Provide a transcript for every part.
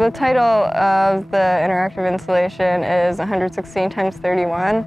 The title of the interactive installation is 116 times 31.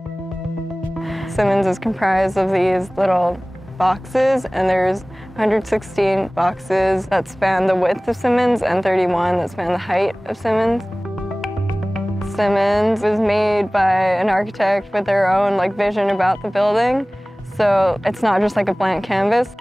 Simmons is comprised of these little boxes and there's 116 boxes that span the width of Simmons and 31 that span the height of Simmons. Simmons was made by an architect with their own like vision about the building. So it's not just like a blank canvas.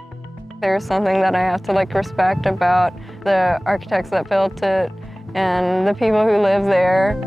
There's something that I have to like respect about the architects that built it and the people who live there.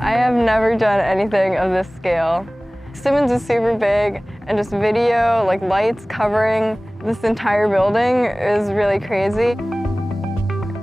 I have never done anything of this scale. Simmons is super big and just video, like lights covering this entire building is really crazy.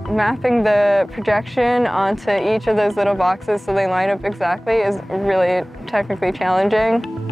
Mapping the projection onto each of those little boxes so they line up exactly is really technically challenging.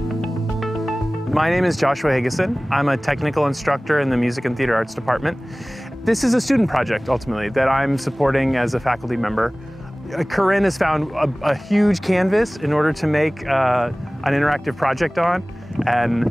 My name is Joshua Higgason. I'm a technical instructor in the Music and Theater Arts Department. This is a student project, ultimately, that I'm supporting as a faculty member. Uh, Karyn has found a, a huge canvas in order to make uh, an interactive project on, and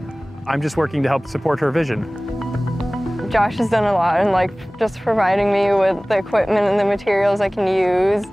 I'm just working to help support her vision. Josh has done a lot and like just providing me with the equipment and the materials I can use.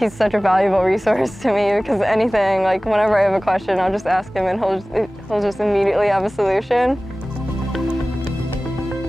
He's such a valuable resource to me because anything, like whenever I have a question, I'll just ask him and he'll just, he'll just immediately have a solution.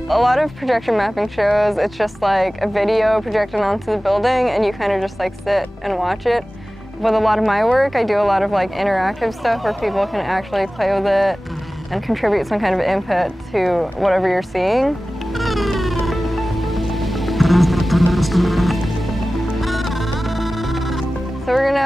A lot of projection mapping shows, it's just like a video projected onto the building and you kind of just like sit and watch it. With a lot of my work, I do a lot of like interactive stuff where people can actually play with it and contribute some kind of input to whatever you're seeing.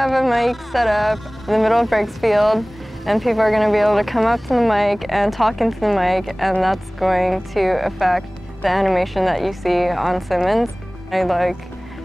Have a mic set up in the middle of Briggs Field and people are going to be able to come up to the mic and talk into the mic and that's going to affect the animation that you see on Simmons. I like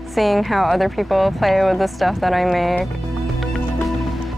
seeing how other people play with the stuff that I make.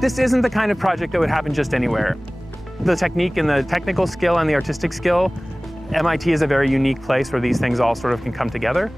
This isn't the kind of project that would happen just anywhere. The technique and the technical skill and the artistic skill, MIT is a very unique place where these things all sort of can come together.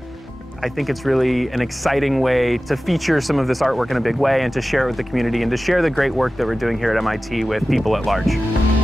I think it's really an exciting way to feature some of this artwork in a big way and to share it with the community and to share the great work that we're doing here at MIT with people at large.